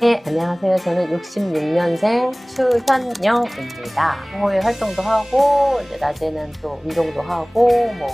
네, 안녕하세요. 저는 66년생 추현영입니다. 동호회 활동도 하고, 이제 낮에는 또 운동도 하고, 뭐,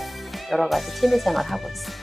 여러 가지 취미생활 하고 있어요.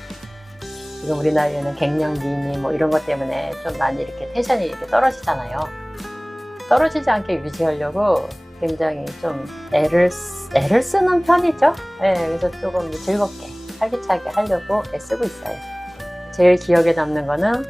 지금 우리 나이에는 갱년 기니 뭐 이런 것 때문에 좀 많이 이렇게 텐션이 이렇게 떨어지잖아요. 떨어지지 않게 유지하려고 굉장히 좀 애를, 쓰- 애를 쓰는 편이죠. 네, 그래서 조금 즐겁게, 활기차게 하려고 애쓰고 있어요. 제일 기억에 남는 거는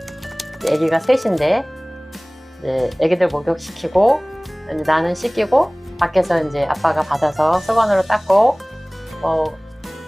아기가 셋인데, 이제 애기들 목욕시키고 이제 나는 씻기고 밖에서 이제 아빠가 받아서 수건으로 닦고 뭐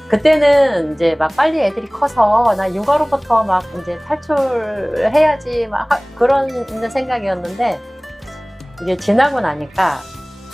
그때는 이제 막 빨리 애들이 커서 나 육아로부터 막 이제 탈출해야지 막 하- 그런 생각이었는데 이게 지나고 나니까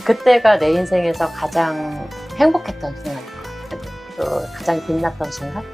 그때가 내 인생에서 가장 행복했던 같아요. 또 가장 빛났던 순간.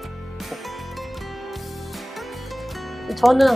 저는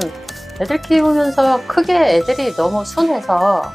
애들 키우면서 크게 애들이 너무 순해서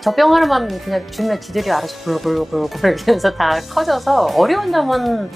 젖병 하나만 그냥 주면 지들이 알아서 굴굴굴굴 이러면서 다 커져서 어려운 점은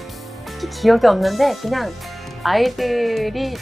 기억이 없는데 그냥 아이들이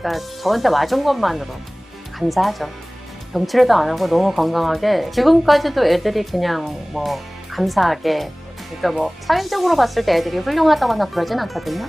그러니까 저한테 와준 것만으로 감사하죠. 병치레도 안 하고 너무 건강하게 지금까지도 애들이 그냥 뭐 감사하게 그러니까 뭐 사회적으로 봤을 때 애들이 훌륭하다거나 그러진 않거든요.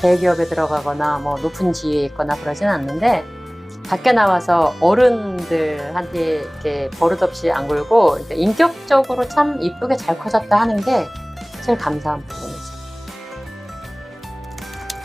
대기업에 들어가거나 뭐 높은 지위에 있거나 그러진 않는데 밖에 나와서 어른들한테 이렇게 버릇없이 안 굴고 인격적으로 참 이쁘게 잘 커졌다 하는 게 제일 감사한 부분이죠.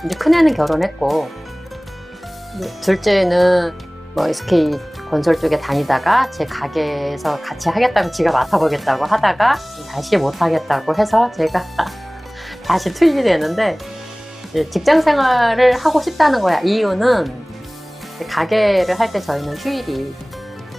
이제 큰애는 결혼했고 이제 둘째는 뭐 SK 건설 쪽에 다니다가 제 가게에서 같이 하겠다고 지가 맡아보겠다고 하다가 다시 못하겠다고 해서 제가 다시 투입이 되는데 직장 생활을 하고 싶다는 거야. 이유는 가게를 할 때 저희는 휴일이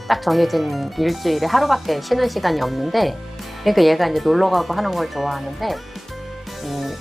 딱 정해진 일주일에 하루밖에 쉬는 시간이 없는데 그러니까 얘가 이제 놀러 가고 하는 걸 좋아하는데 음,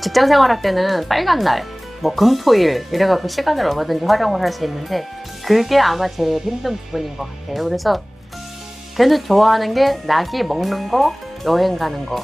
직장 생활할 때는 빨간 날, 뭐 금토일 이래갖고 시간을 얼마든지 활용을 할 수 있는데 그게 아마 제일 힘든 부분인 것 같아요. 그래서 걔는 좋아하는 게 낙이 먹는 거, 여행 가는 거.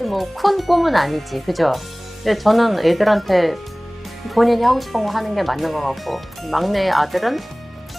뭐 큰 꿈은 아니지, 그죠? 근데 저는 애들한테 본인이 하고 싶은 거 하는 게 맞는 것 같고 막내 아들은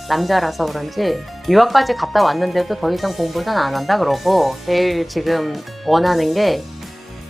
남자라서 그런지 유학까지 갔다 왔는데도 더 이상 공부는 안 한다 그러고 제일 지금 원하는 게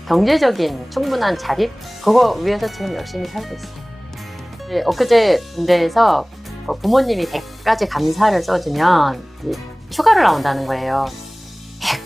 경제적인 충분한 자립 그거 위해서 지금 열심히 살고 있어요. 엊그제 군대에서 그 부모님이 100가지 감사를 써주면 이 휴가를 나온다는 거예요.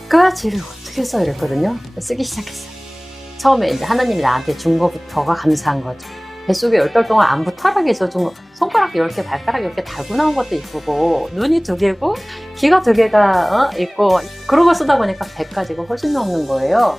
100가지를 어떻게 써 이랬거든요. 쓰기 시작했어요. 처음에 이제 하나님이 나한테 준 거부터가 감사한 거죠. 뱃속에 열 달 동안 안부 있어준 거, 손가락 10개, 발가락 10개 달고 나온 것도 이쁘고, 눈이 두 개고, 귀가 두 개가 어? 있고, 거 쓰다 보니까 100가지가 훨씬 넘는 거예요.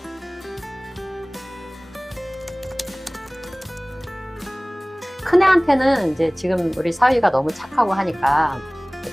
큰애한테는 이제 지금 우리 사위가 너무 착하고 하니까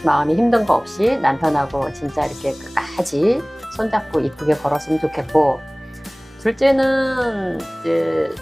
마음이 힘든 거 없이 남편하고 진짜 이렇게 끝까지 손잡고 이쁘게 걸었으면 좋겠고, 둘째는 이제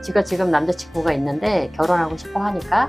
지가 지금 남자친구가 있는데 결혼하고 싶어 하니까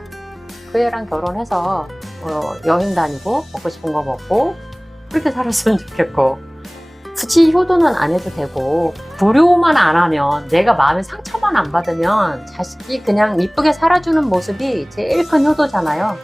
그 애랑 결혼해서 어, 여행 다니고 먹고 싶은 거 먹고 그렇게 살았으면 좋겠고 굳이 효도는 안 해도 되고 불효만 안 하면 내가 마음에 상처만 안 받으면 자식이 그냥 이쁘게 살아주는 모습이 제일 큰 효도잖아요.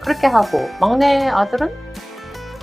그렇게 하고 막내 아들은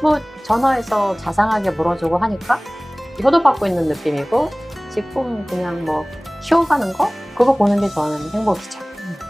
뭐 전화해서 자상하게 물어주고 하니까 효도받고 있는 느낌이고 지금 그냥 뭐 쉬어가는 거? 그거 보는 게 저는 행복이죠.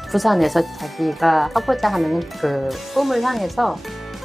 부산에서 자기가 하고자 하는 그 꿈을 향해서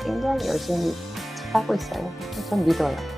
굉장히 열심히 잘하고 있어요. 전 믿어요.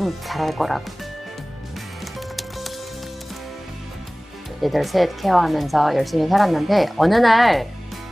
응, 잘할 거라고. 애들 셋 케어하면서 열심히 살았는데 어느 날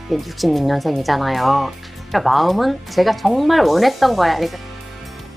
66년생이잖아요. 그러니까 마음은 제가 정말 원했던 거야. 그러니까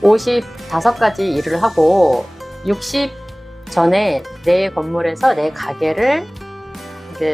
55가지 일을 하고 60 전에 내 건물에서 내 가게를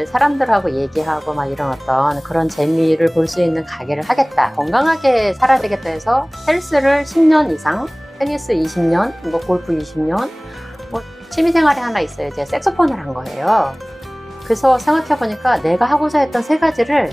사람들하고 얘기하고 막 이런 어떤 그런 재미를 볼 수 있는 가게를 하겠다. 건강하게 살아야 되겠다 해서 헬스를 10년 이상, 테니스 20년, 뭐 골프 20년, 뭐 취미 생활이 하나 있어요. 제가 색소폰을 한 거예요. 그래서 생각해 보니까 내가 하고자 했던 세 가지를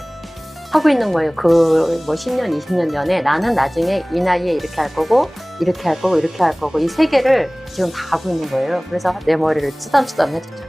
하고 있는 거예요. 그 뭐 10년, 20년 전에 나는 나중에 이 나이에 이렇게 할 거고 이렇게 할 거고 이렇게 할 거고 이 세 개를 지금 다 하고 있는 거예요. 그래서 내 머리를 쓰담쓰담 해줬죠.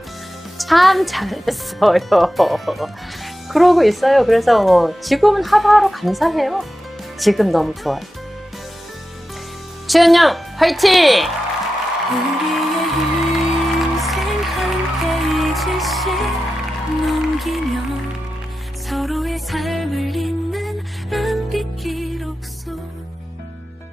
참 잘했어요. 그러고 있어요. 그래서 뭐 지금은 하루하루 감사해요. 지금 너무 좋아요. 지은영 양 화이팅! 삶을 잇